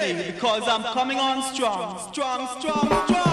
ready because I'm coming on strong, strong, strong, strong.